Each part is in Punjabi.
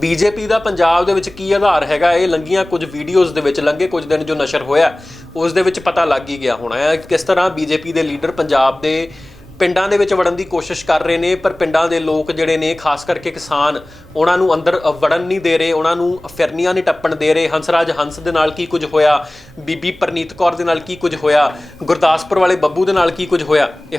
ਬੀਜੇਪੀ ਦਾ ਪੰਜਾਬ ਦੇ ਵਿੱਚ ਕੀ ਆਧਾਰ ਹੈਗਾ? ਇਹ ਲੰਗੀਆਂ ਕੁਝ ਵੀਡੀਓਜ਼ ਦੇ ਵਿੱਚ ਲੰਗੇ ਕੁਝ ਦਿਨ ਜੋ ਨਸ਼ਰ ਹੋਇਆ, ਉਸ ਦੇ ਵਿੱਚ ਪਤਾ ਲੱਗ ਹੀ ਗਿਆ ਹੋਣਾ ਹੈ। ਕਿਸ ਤਰ੍ਹਾਂ ਬੀਜੇਪੀ ਦੇ ਲੀਡਰ ਪੰਜਾਬ ਦੇ ਪਿੰਡਾਂ ਦੇ ਵਿੱਚ ਵੜਨ ਦੀ ਕੋਸ਼ਿਸ਼ ਕਰ ਰਹੇ ਨੇ, ਪਰ ਪਿੰਡਾਂ ਦੇ ਲੋਕ ਜਿਹੜੇ ਨੇ, ਖਾਸ ਕਰਕੇ ਕਿਸਾਨ, ਉਹਨਾਂ ਨੂੰ ਅੰਦਰ ਵੜਨ ਨਹੀਂ ਦੇ ਰਹੇ, ਉਹਨਾਂ ਨੂੰ ਫਿਰਨੀਆਂ ਨਹੀਂ ਟੱਪਣ ਦੇ ਰਹੇ। ਹੰਸਰਾਜ ਹੰਸ ਦੇ ਨਾਲ ਕੀ ਕੁਝ ਹੋਇਆ? ਬੀਬੀ ਪਰਨੀਤ ਕੌਰ ਦੇ ਨਾਲ ਕੀ ਕੁਝ ਹੋਇਆ? ਗੁਰਦਾਸਪੁਰ ਵਾਲੇ ਬੱਬੂ ਦੇ ਨਾਲ ਕੀ ਕੁਝ ਹੋਇਆ? ਇਹ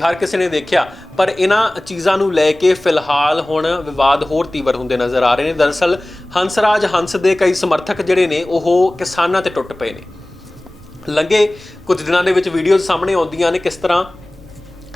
ਹਰ ਕਿਸੇ ਨੇ ਦੇਖਿਆ, ਪਰ ਇਹਨਾਂ ਚੀਜ਼ਾਂ ਨੂੰ ਲੈ ਕੇ ਫਿਲਹਾਲ ਹੁਣ ਵਿਵਾਦ ਹੋਰ ਤੀਵਰ ਹੁੰਦੇ ਨਜ਼ਰ ਆ ਰਹੇ ਨੇ। ਦਰਅਸਲ ਹੰਸਰਾਜ ਹੰਸ ਦੇ ਕਈ ਸਮਰਥਕ ਜਿਹੜੇ ਨੇ, ਉਹ ਕਿਸਾਨਾਂ ਤੇ ਟੁੱਟ ਪਏ ਨੇ। ਲੰਗੇ ਕੁਝ ਦਿਨਾਂ ਦੇ ਵਿੱਚ ਵੀਡੀਓਜ਼ ਸਾਹਮਣੇ ਆਉਂਦੀਆਂ ਨੇ, ਕਿਸ ਤਰ੍ਹਾਂ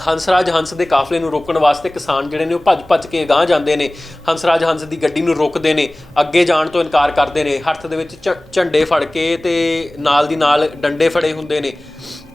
ਹੰਸਰਾਜ ਹੰਸ ਦੇ ਕਾਫਲੇ ਨੂੰ ਰੋਕਣ ਵਾਸਤੇ ਕਿਸਾਨ ਜਿਹੜੇ ਨੇ ਉਹ ਭੱਜ-ਭੱਜ ਕੇ ਗਾਂਹ ਜਾਂਦੇ ਨੇ। ਹੰਸਰਾਜ ਹੰਸ ਦੀ ਗੱਡੀ ਨੂੰ ਰੋਕਦੇ ਨੇ, ਅੱਗੇ ਜਾਣ ਤੋਂ ਇਨਕਾਰ ਕਰਦੇ ਨੇ। ਹੱਥ ਦੇ ਵਿੱਚ ਝ- ਝੰਡੇ ਫੜ ਕੇ ਤੇ ਨਾਲ ਦੀ ਨਾਲ ਡੰਡੇ ਫੜੇ ਹੁੰਦੇ ਨੇ।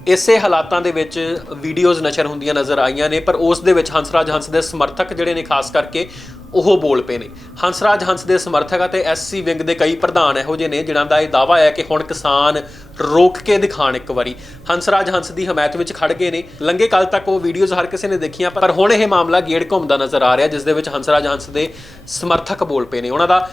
ਇਸੇ ਹਾਲਾਤਾਂ ਦੇ ਵਿੱਚ ਵੀਡੀਓਜ਼ ਨਸ਼ਰ ਹੁੰਦੀਆਂ ਨਜ਼ਰ ਆਈਆਂ ਨੇ, ਪਰ ਉਸ ਦੇ ਵਿੱਚ ਹੰਸਰਾਜ ਹੰਸ ਦੇ ਸਮਰਥਕ ਜਿਹੜੇ ਨੇ, ਖਾਸ ਕਰਕੇ ਉਹ ਬੋਲ ਪਏ ਨੇ। ਹੰਸਰਾਜ ਹੰਸ ਦੇ ਸਮਰਥਕ ਅਤੇ ਐਸਸੀ ਵਿੰਗ ਦੇ ਕਈ ਪ੍ਰਧਾਨ ਇਹੋ ਜਿਹੇ ਨੇ, ਜਿਨ੍ਹਾਂ ਦਾ ਇਹ ਦਾਵਾ ਹੈ ਕਿ ਹੁਣ ਕਿਸਾਨ ਰੋਕ ਕੇ ਦਿਖਾਣ ਇੱਕ ਵਾਰੀ। ਹੰਸਰਾਜ ਹੰਸ ਦੀ ਹਮਾਇਤ ਵਿੱਚ ਖੜ ਗਏ ਨੇ। ਲੰਗੇ ਕੱਲ ਤੱਕ ਉਹ ਵੀਡੀਓਜ਼ ਹਰ ਕਿਸੇ ਨੇ ਦੇਖੀਆਂ, ਪਰ ਹੁਣ ਇਹ ਮਾਮਲਾ ਗੇੜ ਘੁੰਮਦਾ ਨਜ਼ਰ ਆ ਰਿਹਾ, ਜਿਸ ਦੇ ਵਿੱਚ ਹੰਸਰਾਜ ਹੰਸ ਦੇ ਸਮਰਥਕ ਬੋਲ ਪਏ ਨੇ। ਉਹਨਾਂ ਦਾ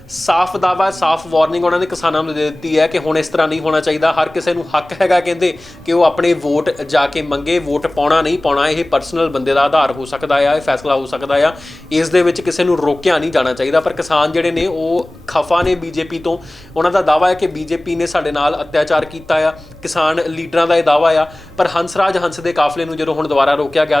ਸਾਫ਼ ਦਾਵਾ ਸਾਫ਼ ਵਾਰਨਿੰਗ ਉਹਨਾਂ ਨੇ ਕਿਸਾਨਾਂ ਨੂੰ ਦੇ ਦਿੱਤੀ ਹੈ ਕਿ ਹੁਣ ਇਸ ਤਰ੍ਹਾਂ ਨਹੀਂ ਹੋਣਾ ਚਾਹੀਦਾ। ਹਰ ਕਿਸੇ ਨੂੰ ਹੱਕ ਹੈਗਾ ਕਹਿੰਦੇ ਕਿ ਉਹ ਆਪਣੇ ਵੋਟ ਜਾ ਕੇ ਮੰਗੇ, ਵੋਟ ਪਾਉਣਾ ਨਹੀਂ, ਪਾਉਣਾ ਇਹ ਪਰਸਨਲ ਬੰਦੇ ਦਾ ਆਧਾਰ ਹੋ ਸਕਦਾ ਆ, ਇਹ ਫੈਸਲਾ ਹੋ ਸਕਦਾ ਆ। ਇਸ ਦੇ ਵਿੱਚ ਕਿਸੇ ਨੂੰ ਰੋਕਿਆ ਨਹੀਂ ਜਾਣਾ ਚਾਹੀਦਾ, ਪਰ ਕਿਸਾਨ ਜਿਹੜੇ ਨੇ ਉਹ ਖਫਾ ਨੇ ਬੀਜੇਪੀ ਤੋਂ। ਉਹਨਾਂ ਦਾ ਦਾਵਾ ਹੈ ਕਿ ਬੀਜੇਪੀ ਨੇ ਸਾਡੇ ਨਾਲ ਅਤਿਆਚਾਰ ਕੀਤਾ ਆ, ਕਿਸਾਨ ਲੀਡਰਾਂ ਦਾ ਇਹ ਦਾਵਾ ਆ। ਪਰ ਹੰਸਰਾਜ ਹੰਸ ਦੇ ਕਾਫਲੇ ਨੂੰ ਜਦੋਂ ਹੁਣ ਦੁਬਾਰਾ ਰੋਕਿਆ ਗਿਆ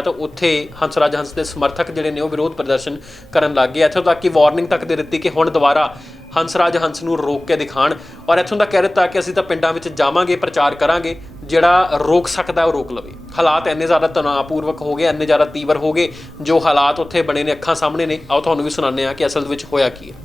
ਤਾਂ ਉੱਥੇ ਹੰਸਰਾਜ ਹੰਸ ਦੇ ਸਮਰਥਕ ਜਿਹੜੇ ਨੇ ਉਹ ਵਿਰੋਧ ਪ੍ਰਦਰਸ਼ਨ ਕਰਨ ਲੱਗ ਗਏ। ਇੱਥੋਂ ਤੱਕ ਕਿ ਵਾਰਨਿੰਗ ਤੱਕ ਦੇ ਦਿੱਤੀ ਕਿ ਹੁਣ ਦੁਬਾਰਾ ਹੰਸਰਾਜ ਹੰਸ ਨੂੰ ਰੋਕ ਕੇ ਦਿਖਾਣ। ਔਰ ਇੱਥੋਂ ਦਾ ਕਹਿ ਦਿੱਤਾ ਕਿ ਅਸੀਂ ਤਾਂ ਪਿੰਡਾਂ ਵਿੱਚ ਜਾਵਾਂਗੇ, ਪ੍ਰਚਾਰ ਕਰਾਂਗੇ। ਜਿਹੜਾ ਰੋਕ ਸਕਦਾ ਉਹ ਰੋਕ ਲਵੇ। ਹਾਲਾਤ ਇੰਨੇ ਜ਼ਿਆਦਾ ਤਣਾਅਪੂਰਵਕ ਹੋ ਗਏ, ਇੰਨੇ ਜ਼ਿਆਦਾ ਤੀਵਰ ਹੋ ਗਏ, ਜੋ ਹਾਲਾਤ ਉੱਥੇ ਬਣੇ ਨੇ ਅੱਖਾਂ ਸਾਹਮਣੇ ਨੇ। ਆਓ ਤੁਹਾਨੂੰ ਵੀ ਸੁਣਾਉਂਦੇ ਆ ਕਿ ਅਸਲ ਵਿੱਚ ਹੋਇਆ ਕੀ ਹੈ।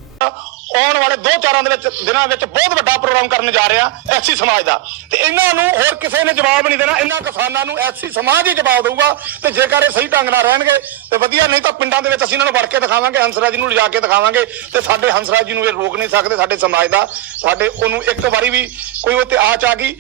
ਆਉਣ ਵਾਲੇ ਦੋ ਚਾਰਾਂ ਦੇ ਵਿੱਚ ਦਿਨਾਂ ਵਿੱਚ ਬਹੁਤ ਵੱਡਾ ਪ੍ਰੋਗਰਾਮ ਕਰਨ ਜਾ ਰਿਹਾ ਐਸਸੀ ਸਮਾਜ ਦਾ। ਤੇ ਇਹਨਾਂ ਨੂੰ ਹੋਰ ਕਿਸੇ ਨੇ ਜਵਾਬ ਨਹੀਂ ਦੇਣਾ, ਇਹਨਾਂ ਕਿਸਾਨਾਂ ਨੂੰ ਐਸਸੀ ਸਮਾਜ ਹੀ ਜਵਾਬ ਦੇਊਗਾ ਤੇ ਜੇਕਰ ਇਹ ਸਹੀ ਢੰਗ ਨਾਲ ਰਹਿਣਗੇ ਤੇ ਵਧੀਆ, ਨਹੀਂ ਤਾਂ ਪਿੰਡਾਂ ਦੇ ਵਿੱਚ ਅਸੀਂ ਇਹਨਾਂ ਨੂੰ ਵੜ ਕੇ ਦਿਖਾਵਾਂਗੇ, ਹੰਸਰਾਜ ਜੀ ਨੂੰ ਲਿਜਾ ਕੇ ਦਿਖਾਵਾਂਗੇ ਤੇ ਸਾਡੇ ਹੰਸਰਾਜ ਜੀ ਨੂੰ ਇਹ ਰੋਕ ਨਹੀਂ ਸਕਦੇ, ਸਾਡੇ ਸਮਾਜ ਦਾ। ਸਾਡੇ ਉਹਨੂੰ ਇੱਕ ਵਾਰੀ ਵੀ ਕੋਈ ਉਹ ਤੇ ਆਚ ਆ ਗਈ,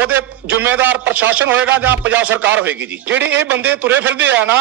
ਉਹਦੇ ਜ਼ਿੰਮੇਦਾਰ ਪ੍ਰਸ਼ਾਸਨ ਹੋਏਗਾ ਜਾਂ ਪੰਜਾਬ ਸਰਕਾਰ ਹੋਏਗੀ ਜੀ। ਜਿਹੜੇ ਇਹ ਬੰਦੇ ਤੁਰੇ ਫਿਰਦੇ ਆ ਨਾ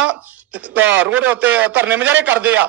ਰੋਡ ਉੱਤੇ ਧਰਨੇ ਮੁਜ਼ਾਹਰੇ ਕਰਦੇ ਆ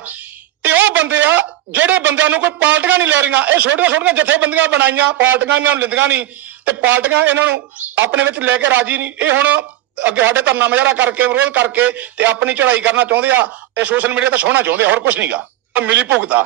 ਇਹ ਉਹ ਬੰਦੇ ਆ ਜਿਹੜੇ ਬੰਦਿਆਂ ਨੂੰ ਕੋਈ ਪਾਰਟੀਆਂ ਨਹੀਂ ਲੈ ਰਹੀਆਂ। ਇਹ ਛੋਟੀਆਂ ਛੋਟੀਆਂ ਜਥੇਬੰਦੀਆਂ ਬਣਾਈਆਂ, ਪਾਰਟੀਆਂ ਇਹਨਾਂ ਨੂੰ ਲੈਂਦੀਆਂ ਨਹੀਂ ਤੇ ਪਾਰਟੀਆਂ ਇਹਨਾਂ ਨੂੰ ਆਪਣੇ ਵਿੱਚ ਲੈ ਕੇ ਰਾਜੀ ਨਹੀਂ। ਇਹ ਹੁਣ ਅੱਗੇ ਸਾਡੇ ਧਰਨਾ ਮੁਜ਼ਾਹਰਾ ਕਰਕੇ, ਵਿਰੋਧ ਕਰਕੇ ਤੇ ਆਪਣੀ ਚੜ੍ਹਾਈ ਕਰਨਾ ਚਾਹੁੰਦੇ ਆ ਤੇ ਸੋਸ਼ਲ ਮੀਡੀਆ ਤੇ ਛੋਣਾ ਚਾਹੁੰਦੇ ਆ, ਹੋਰ ਕੁਝ ਨਹੀਂਗਾ। ਮਿਲੀ ਭੁਗਤਾ।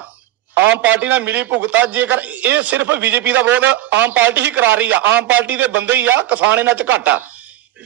ਆਮ ਪਾਰਟੀ ਨਾਲ ਮਿਲੀ ਭੁਗਤਾ। ਜੇਕਰ ਇਹ ਸਿਰਫ ਬੀਜੇਪੀ ਦਾ ਵਿਰੋਧ ਆਮ ਪਾਰਟੀ ਹੀ ਕਰਾ ਰਹੀ ਆ, ਆਮ ਪਾਰਟੀ ਦੇ ਬੰਦੇ ਹੀ ਆ, ਕਿਸਾਨ ਇਹਨਾਂ ਚ ਘੱਟ ਆ।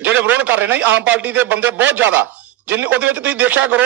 ਜਿਹੜੇ ਵਿਰੋਧ ਕਰ ਰਹੇ ਨੇ, ਆਮ ਪਾਰਟੀ ਦੇ ਬੰਦੇ ਬਹੁਤ ਜ਼ਿਆਦਾ। ਜਿੰਨੇ ਉਹਦੇ ਵਿੱਚ ਤੁਸੀਂ ਦੇਖਿਆ ਕਰੋ,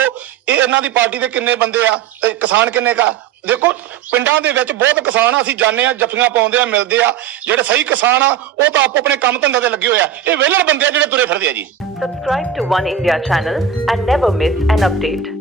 ਇਹ ਇਹਨਾਂ ਦੀ ਪਾਰਟੀ ਦੇ ਕਿੰਨੇ ਬੰਦੇ ਆ, ਤੇ ਕਿਸਾਨ ਕਿੰਨੇ ਕਾ ਦੇਖੋ, ਪਿੰਡਾਂ ਦੇ ਵਿੱਚ ਬਹੁਤ ਕਿਸਾਨ ਆ ਅਸੀਂ ਜਾਣਦੇ ਆ ਜੱਫੀਆਂ ਪਾਉਂਦੇ ਆ ਮਿਲਦੇ ਆ ਜਿਹੜੇ ਸਹੀ ਕਿਸਾਨ ਆ, ਉਹ ਤਾਂ ਆਪੋ ਆਪਣੇ ਕੰਮ ਧੰਦੇ ਤੇ ਲੱਗੇ ਹੋਏ ਆ। ਇਹ ਵਿਹਲੇ ਬੰਦੇ ਆ ਜਿਹੜੇ ਤੁਰੇ ਫਿਰਦੇ ਆ ਜੀ। Subscribe to One India channel and never miss an update.